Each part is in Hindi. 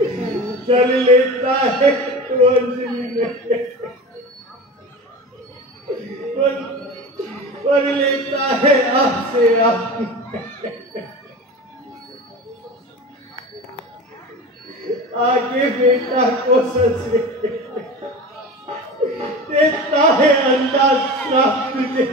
चल लेता है और, और लेता है आपसे आप। आगे बेटा को सचे देता है अंदाज श्राप तुझे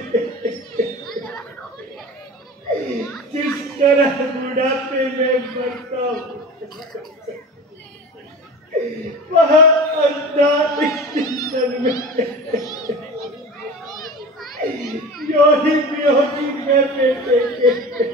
जिस तरह बुढ़ापे में मरता हूँ। वह चिंतन में योगी योगी में बेटे के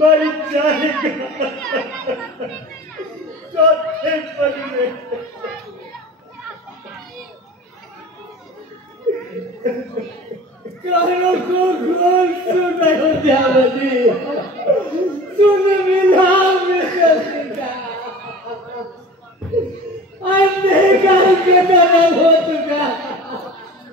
मर जाएगा चौथे पल में कानों को खोल सुन अयोध्यावती सुन विलाप का के हो चुका।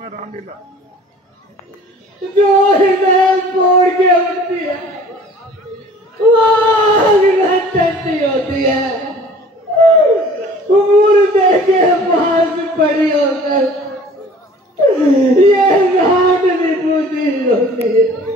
में रामलीला जो हृदय फोड़ के उठती है वह ठंडी होती है। मुर्दे के पास पड़ी होकर ये घाट विभूति होती है।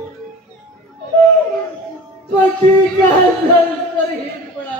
पति का संस्कार ही पड़ा।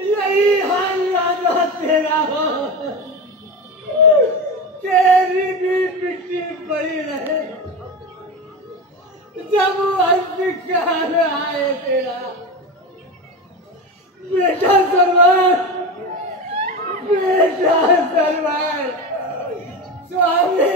यही हाल राजा तेरा। हो तेरी भी मिट्टी पड़ी रहे। जब अंधकार आए तेरा। बेटा सरवार बेटा सरवार। स्वामी,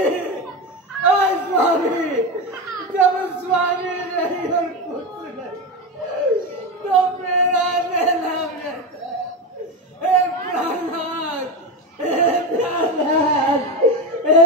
ओ स्वामी स्वामी नहीं और पुत्र नहीं तो मेरा रहता हे प्रहलाद हे प्रहलाद हे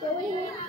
प्रहलाद।